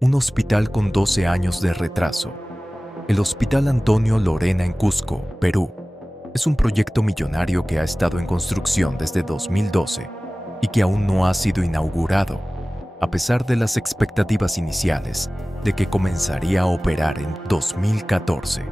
un hospital con 12 años de retraso. El Hospital Antonio Lorena en Cusco, Perú, es un proyecto millonario que ha estado en construcción desde 2012 y que aún no ha sido inaugurado, a pesar de las expectativas iniciales de que comenzaría a operar en 2014.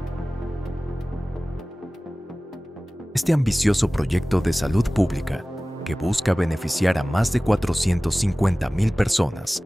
Este ambicioso proyecto de salud pública, que busca beneficiar a más de 450.000 personas,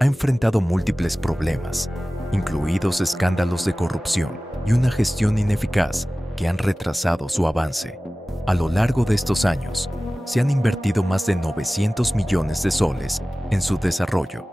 ha enfrentado múltiples problemas, incluidos escándalos de corrupción y una gestión ineficaz que han retrasado su avance. A lo largo de estos años, se han invertido más de 900 millones de soles en su desarrollo,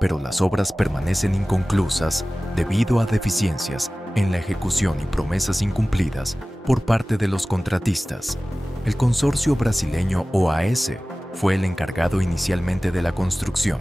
pero las obras permanecen inconclusas debido a deficiencias en la ejecución y promesas incumplidas por parte de los contratistas. El consorcio brasileño OAS fue el encargado inicialmente de la construcción,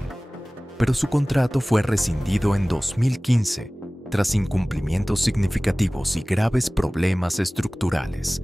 pero su contrato fue rescindido en 2015 tras incumplimientos significativos y graves problemas estructurales.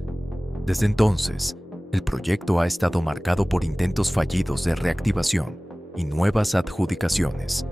Desde entonces, el proyecto ha estado marcado por intentos fallidos de reactivación y nuevas adjudicaciones.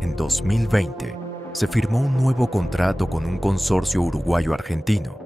En 2020, se firmó un nuevo contrato con un consorcio uruguayo-argentino,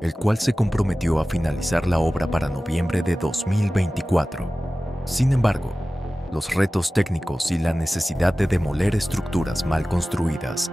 el cual se comprometió a finalizar la obra para noviembre de 2024. Sin embargo, los retos técnicos y la necesidad de demoler estructuras mal construidas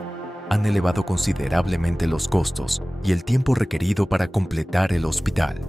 han elevado considerablemente los costos y el tiempo requerido para completar el hospital.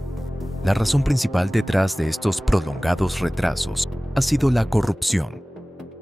La razón principal detrás de estos prolongados retrasos ha sido la corrupción,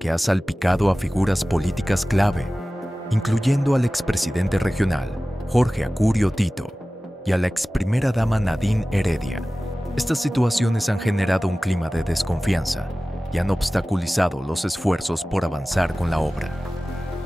que ha salpicado a figuras políticas clave, incluyendo al expresidente regional Jorge Acurio Tito y a la ex primera dama Nadine Heredia. Estas situaciones han generado un clima de desconfianza han obstaculizado los esfuerzos por avanzar con la obra.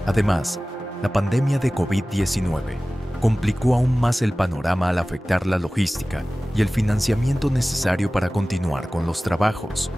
Además, la pandemia de COVID-19 complicó aún más el panorama al afectar la logística y el financiamiento necesario para continuar con los trabajos.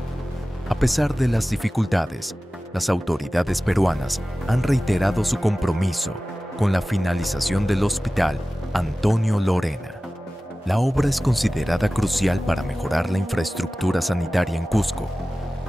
A pesar de las dificultades, las autoridades peruanas han reiterado su compromiso con la finalización del hospital Antonio Lorena. La obra es considerada crucial para mejorar la infraestructura sanitaria en Cusco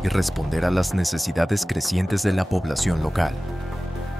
y responder a las necesidades crecientes de la población local.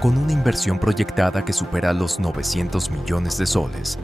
Con una inversión proyectada que supera los 900 millones de soles,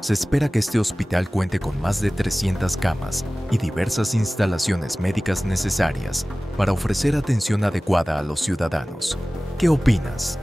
se espera que este hospital cuente con más de 300 camas y diversas instalaciones médicas necesarias para ofrecer atención adecuada a los ciudadanos. ¿Qué opinas?